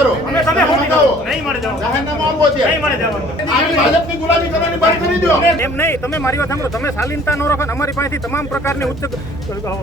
કરો. અમે તમે મંગાવો. નહીં મળે જવાનું. જાહેરનામું આપો છે. નહીં મળે જવાનું. આની ભાજપની ગુલામી કરવાની બંધ કરી દો. એમ નહીં તમે મારી વાત સાંભળો. તમે શાલીનતા ન રાખો અમારી પાસેથી તમામ પ્રકારની ઉચ્ચ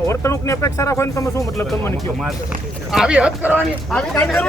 વર્તણૂકની અપેક્ષા રાખો ને તમે શું મતલબ તમને કયો માર આવી હદ કરવાની. આવી કાયદેસર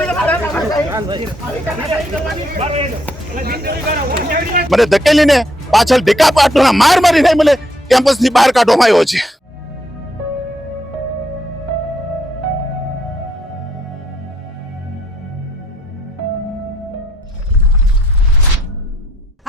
મને ધકેલીને પાછળ ઢીકા પાટોના માર મારી થાય મને કેમ્પસની બહાર કાઢવામાં આવ્યો છે.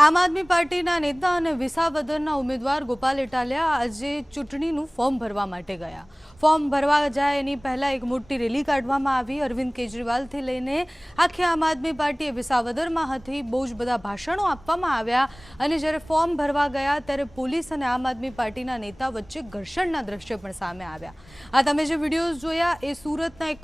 આમ આદમી પાર્ટીના નેતા અને વિસાવદરના ઉમેદવાર ગોપાલ ઇટાલિયા આજે ચૂંટણીનું ફોર્મ ભરવા માટે ગયા. ફોર્મ ભરવા જાય એની પહેલાં એક મોટી રેલી કાઢવામાં આવી. અરવિંદ કેજરીવાલથી લઈને આખી આમ આદમી પાર્ટીએ વિસાવદરમાં હતી. બહુ જ બધા ભાષણો આપવામાં આવ્યા અને જ્યારે ફોર્મ ભરવા ગયા ત્યારે પોલીસ અને આમ આદમી પાર્ટીના નેતા વચ્ચે ઘર્ષણના દ્રશ્યો પણ સામે આવ્યા. આ તમે જે વિડીયોઝ જોયા એ સુરતના એક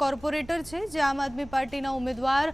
કોર્પોરેટર છે જે આમ આદમી પાર્ટીના ઉમેદવાર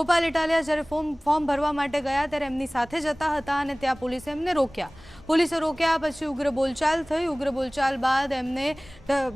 ગોપાલ ઇટાલિયા જ્યારે ફોર્મ ફોર્મ ભરવા માટે ગયા ત્યારે એમની સાથે જતા હતા અને ત્યાં પોલીસે એમને રોક્યા. પોલીસે રોક્યા, પછી ઉગ્ર બોલચાલ થઈ. ઉગ્ર બોલચાલ બાદ એમને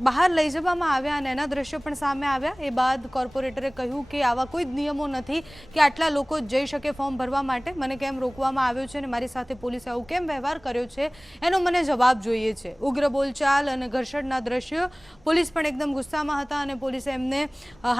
બહાર લઈ જવામાં આવ્યા અને એના દ્રશ્યો પણ સામે આવ્યા. એ બાદ કોર્પોરેટરે કહ્યું કે આવા કોઈ જ નિયમો નથી કે આટલા લોકો જઈ શકે ફોર્મ ભરવા માટે. મને કેમ રોકવામાં આવ્યો છે અને મારી સાથે પોલીસે આવું કેમ વ્યવહાર કર્યો છે? એનો મને જવાબ જોઈએ છે. ઉગ્ર બોલચાલ અને ઘર્ષણના દ્રશ્યો પોલીસ પણ એકદમ ગુસ્સામાં હતા અને પોલીસે એમને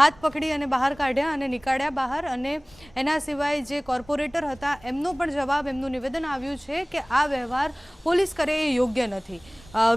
હાથ પકડી અને બહાર કાઢ્યા અને નીકાળ્યા બહાર. અને એના સિવાય જે કોર્પોરેટર હતા, એમનો પણ જવાબ એમનું નિવેદન આવ્યું છે કે આ વ્યવહાર પોલીસ કરે એ યોગ્ય નથી.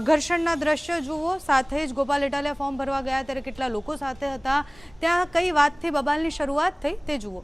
ઘર્ષણના દ્રશ્ય જુઓ, સાથે જ ગોપાલ ઇટાલિયા ફોર્મ ભરવા ગયા ત્યારે કેટલા લોકો સાથે હતા. ત્યાં કઈ વાતથી બબાલની શરૂઆત થઈ તે જુઓ.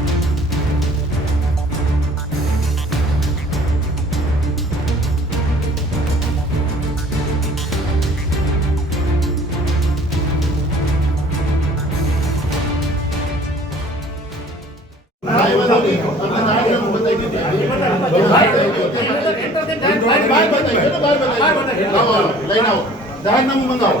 જાહેરનામું મંગાવો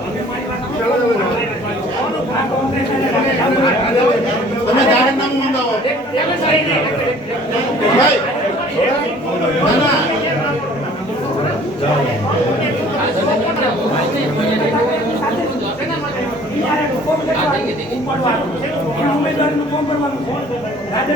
તમે જાહેરનામું મંગાવો ભાઈ હું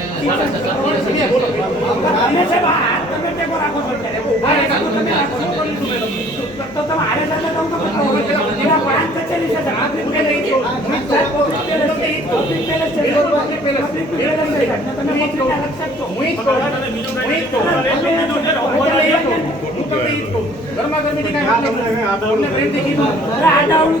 ગરમી પ્રેમથી રહું છું. જાહેરનામું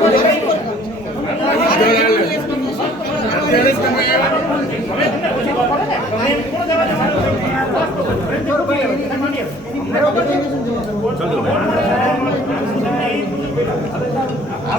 મંગાવી દો. આ મંગાઈ દો. આ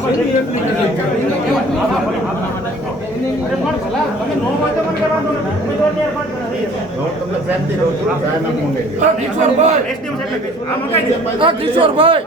કિશોરભાઈ.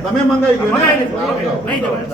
તમે મંગાવી દો. નહીં જવાય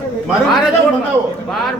બાર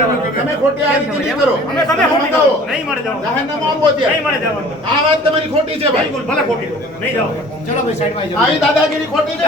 તમે ખોટી આ રીતે કરો. અમે તમે ખોટી મંગાવો. નહીં મળે જવાનું. જાહેરનામું આપો છે. નહીં મળે જવાનું. આ વાત તમારી ખોટી છે ભાઈ ભલે ખોટી નહીં જાઓ આવી દાદાગીરી ખોટી છે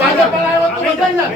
ભાજપ વાળા આવ્યો તો બધા ના.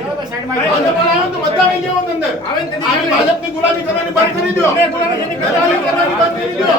ભાજપ વાળા આવ્યો તો બધા આવી જાઓ અંદર. આવી ભાજપની ગુલામી કરવાની બંધ કરી દો. ગુલામી જેની કરતા દલાલી કરવાની બંધ કરી દો.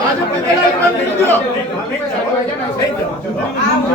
ભાજપની દલાલી બંધ કરી દો.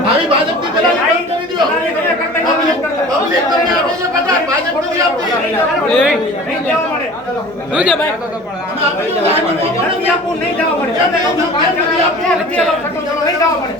આવી ભાજપની દલાલી બંધ કરી દો. પબ્લિક પબ્લિક તમને આપે છે પગાર, ભાજપ નથી આપતી. નહીં જવા મળે. જાહેરનામું આપો ને. નથી આપવું, નહીં જવા મળે. નથી જવા મળે.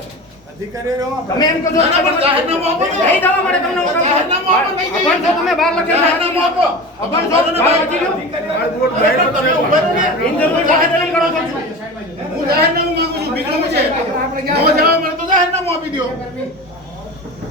તમે એમ કહો છો, જાહેરનામું. નહીં જવા મળે તમને છું. જાહેરનામું નહીં જઈએ. તમે બહાર લખેલું છે. જાહેરનામું છો ભાઈ. લખી લો. તમે ઊભા રહો ને. બિનજરૂરી જાહેરાત કરો છો. હું જાહેરનામું માંગુ છું બીજું છે જવા મળે તો જાહેરનામું આપી દો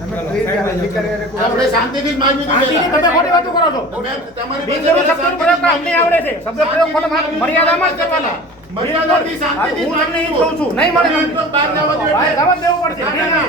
આપણે શાંતિથી જ માંગ્યું તમે ખોટી વાતો કરો છો. તમારી બિનજરૂરી પાસે પ્રયોગ અમને આવડે છે. શબ્દ પ્રયોગ ખોટો મર્યાદામાં જ કરવાના મર્યાદાથી શાંતિથી હું તમને ઈ કહું છું. નહીં મળે તો બહાર જવા દો એટલે. જવા દેવું પડશે. નહીં ના.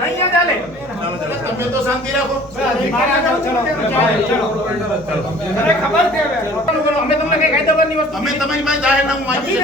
નહીં હાલે. તમે તો શાંતિ રાખો. અમે તમને કઈ કાયદેસરની વસ્તુ અમે તમારી પાસે જાહેરનામું માંગ્યું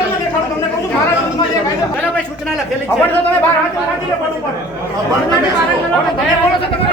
તમને કહું છું, મારા વિરુદ્ધમાં જે કાયદો- પહેલા ભાઈ સૂચના લખેલી છે. ખબર તો તમે બહાર હાથ રાખીને પડવું પડે. પણ તમે બોલો છો તમે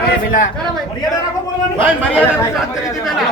મર્યાદા રાખો બોલવાની. ભાઈ મર્યાદાથી વાત કરી હતી પહેલા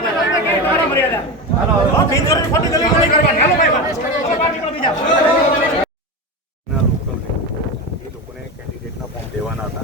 મર્યાદા હાલો મર્યાદા? હવે બિનજરૂરી ખોટી દલીલ નહીં કરવાની. હાલો ભાઈ, ભાઈ. ચાલો બહાર નીકળો બીજા. ના લોકલ એ લોકોને કેન્ડિડેટના ફોર્મ દેવાના હતા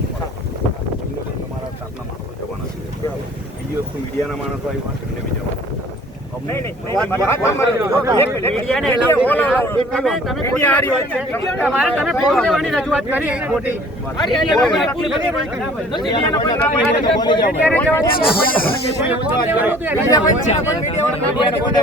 એમને પણ તમારા સ્ટાફના માણસો જવાના છે બીજી વસ્તુ મીડિયાના માણસો આવ્યા એમને બી જવાના નહીં, નહીં, નહીં, વાત- વાત તમારી. મીડિયાને allow- બોલો, તમે- તમે મીડિયા હારી વાત છે. તમારે તમે ફોર્મ લેવાની રજૂઆત કરી ખોટી. મીડિયાનો કોઈ નામ નથી. મીડિયાનો કોઈ નામ નથી. મીડિયાને જવા દે.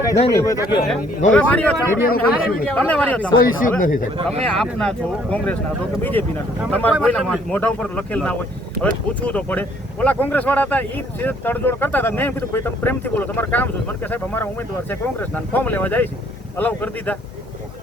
હવે મારી વાત સાંભળો. તમે સાંભળો. તમે આપના છો, કોંગ્રેસના છો કે બીજેપીના છો તમારા મોઢા ઉપર લખેલ ના હોય હવે પૂછવું તો પડે. ઓલા કોંગ્રેસ વાળા હતા એ જે તડજોડ કરતા હતા, મેં એમ કીધું, ભાઈ, તમે પ્રેમથી બોલો, તમારે કામ શું મને કે, સાહેબ, અમારા ઉમેદવાર છે કોંગ્રેસના ફોર્મ લેવા જાય છે. અલાવ કરી દીધા.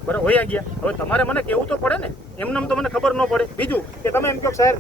બરાબર હોયા ગયા. હવે તમારે મને કેવું તો પડે ને. એમને તો મને ખબર ન પડે. બીજું કે તમે એમ કહો સાહેબ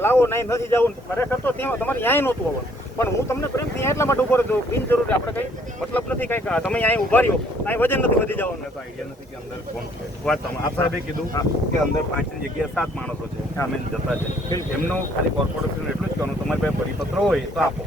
લાવો, નહીં, નથી જવું. ખરેખર તો ત્યાં તમારે ન્યાય નહોતું આવવાનું પણ હું તમને પ્રેમથી એટલા માટે ઊભો રહ્યો બિનજરૂરી આપણે કઈ મતલબ નથી કઈ કે તમે અહીંયા ઊભા રહ્યો અહીં વજન નથી વધી જવાનું. તો આઈડિયા નથી કે અંદર કોણ છે. વાત તમે આપ સાહેબે કીધું કે અંદર પાંચની જગ્યાએ સાત માણસો છે. અમે જતા છે. એમનો ખાલી કોર્પોરેશન એટલું જ કહેવાનું તમારી પાસે પરિપત્ર હોય તો આપો.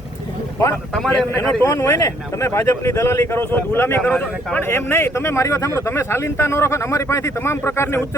પણ તમારે એનો ટોન હોય ને તમે ભાજપની દલાલી કરો છો ગુલામી કરો છો પણ એમ નહીં તમે મારી વાત સાંભળો તમે શાલીનતા ન રાખો ને અમારી પાસેથી તમામ પ્રકારની ઉચ્ચ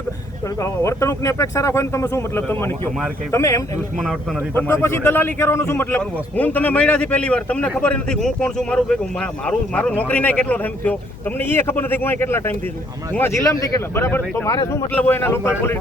વર્તણૂકની અપેક્ષા રાખો ને તમે શું મતલબ તમને કયો? તમે એમ દુશ્મન આવતો નથી તો પછી દલાલી કરવાનો શું મતલબ? હું તમે મળ્યા છે પહેલી વાર તમને ખબર નથી હું કોણ છું મારું મારું મારું નોકરી નહીં કેટલો ટાઈમ થયો? તમને એ ખબર નથી કે હું કેટલા ટાઈમથી છું. હું આ જિલ્લામાંથી કેટલા બરાબર તો મારે શું મતલબ હોય એના લોકલ પોલીસ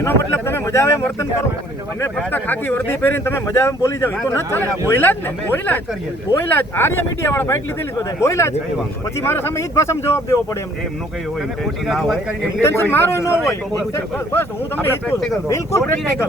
એનો મતલબ તમે મજા આવે વર્તન કરો? અમે ફક્ત ખાખી વર્દી પહેરીને તમે મજા આવે બોલી જાવ એ તો ન ચાલે. બોલ્યા જ ને બોયલા જ બોયલા જ. આર્ય મીડિયા વાળા બાઇક લીધેલી બધા. બોયલા જ. પછી મારા સામે એ જ ભાષામાં જવાબ દેવો પડે એમ એમનો કઈ હોય ઇન્ટેન્શન મારું ન હોય. બસ હું તમને બિલકુલ પ્રેક્ટિકલ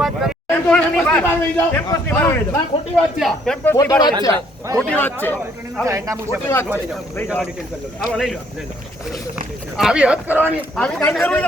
ખોટી વાત છે. ખોટી વાત. છે. ખોટી વાત છે. આવી હદ કરવાની. આવી કરવાની.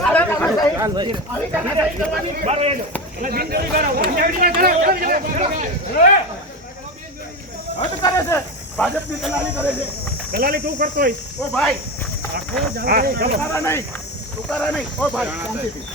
હદ કરે છે. ભાજપની દલાલી કરે છે. દલાલી તું કરતો હોય. ઓ ભાઈ. તુકારા નહીં. તુકારા નહીં. ઓ ભાઈ શાંતિથી.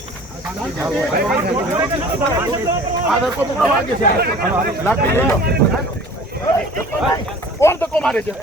કોણ ધક્કો મારે છે.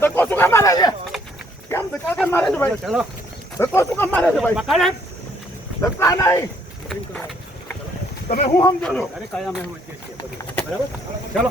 ધક્કો શું કામ મારે છે? કેમ ધક્કા કેમ મારે છે ભાઈ? ધક્કો શું કામ મારે છે ભાઈ? ધક્કા નહીં. તમે હું સમજો છો? ચાલો.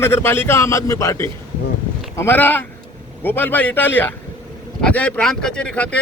નગરપાલિકા આમ આદમી પાર્ટી. અમારા ગોપાલભાઈ ઇટાલિયા આજે અહીં પ્રાંત કચેરી ખાતે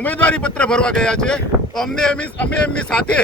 ઉમેદવારી પત્ર ભરવા ગયા છે. તો અમને અમે એમની સાથે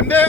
એમને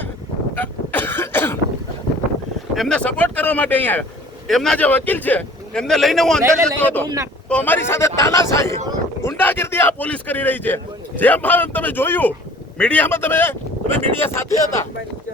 એમને સપોર્ટ કરવા માટે અહીં આવ્યા. એમના જે વકીલ છે એમને લઈને હું અંદર જતો હતો. તો અમારી સાથે તાનાશાહી ગુંડાગીર્દી આ પોલીસ કરી રહી છે. જેમ ભાવ એમ તમે જોયું મીડિયામાં તમે તમે મીડિયા સાથે હતા.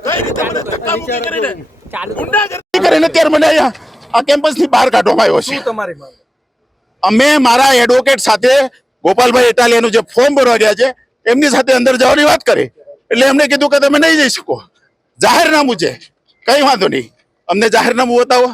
કઈ રીતે મને ધક્કા મુક્કી કરીને ગુંડાગીર્દી કરીને ત્યારે મને અહીંયા આ કેમ્પસની બહાર કાઢવામાં આવ્યો છે. અમે મારા એડવોકેટ સાથે ગોપાલભાઈ એટાલિયાનું જે ફોર્મ ભરવા ગયા છે એમની સાથે અંદર જવાની વાત કરી. એટલે એમને કીધું કે તમે નહીં જઈ શકો. જાહેરનામું છે. કઈ વાંધો નહીં. અમને જાહેરનામું બતાવો?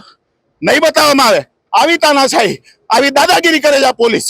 નહીં બતાવવામાં આવે? આવી તાનાશાહી, આવી દાદાગીરી કરે છે આ પોલીસ.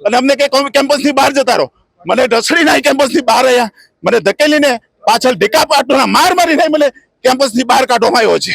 અને અમને કે કેમ્પસની બહાર જતા રહો. મને ઢસડી નાખી કેમ્પસની બહાર રહ્યા. મને ધકેલીને પાછળ ઢીકા પાટોના માર મારીને મને કેમ્પસની બહાર કાઢવામાં આવ્યો છે.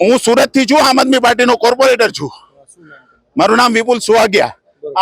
હું સુરતથી છું, આમ આદમી પાર્ટીનો કોર્પોરેટર છું. મારું નામ વિપુલ સુવાગિયા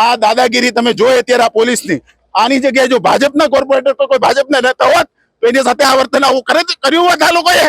આ દાદાગીરી તમે જોઈ અત્યારે આ પોલીસની. આની જગ્યાએ જો ભાજપના કોર્પોરેટર કોઈ ભાજપના નેતા હોત, તો એની સાથે આ વર્તન આવું કરે કર્યું હોત આ લોકોએ.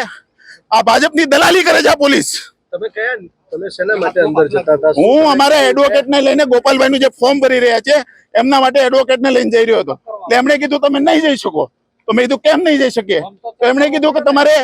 આ ભાજપની દલાલી કરે છે આ પોલીસ. તમે કયા તમે શેના માટે અંદર જતા હતા? હું અમારા એડવોકેટ ને લઈને ગોપાલભાઈ નું જે ફોર્મ ભરી રહ્યા છે એમના માટે એડવોકેટ ને લઈને જઈ રહ્યો હતો. એટલે એમણે કીધું તમે નહીં જઈ શકો. તો મેં કીધું કેમ નહીં જઈ શકીએ? તો એમણે કીધું કે તમારે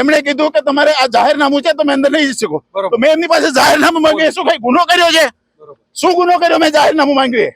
એમણે કીધું કે તમારે આ જાહેરનામું છે તમે અંદર નહીં જઈ શકો. તો મેં એમની પાસે જાહેરનામું માંગ્યું શું કઈ ગુનો કર્યો છે? શું ગુનો કર્યો? મેં જાહેરનામું માંગ્યું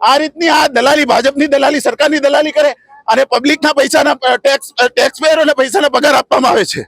આ રીતની આ દલાલી ભાજપની દલાલી સરકારની દલાલી કરે. અને પબ્લિકના પૈસાના ટેક્સ ટેક્સ પેયરોને પૈસાના પગાર આપવામાં આવે છે.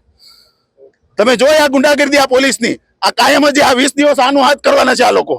તમે જોઈ આ ગુંડાગીરી આ પોલીસની. આ કાયમ જ આ વીસ દિવસ આનું હાથ કરવાના છે આ લોકો.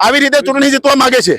આવી રીતે ચૂંટણી જીતવા માંગે છે.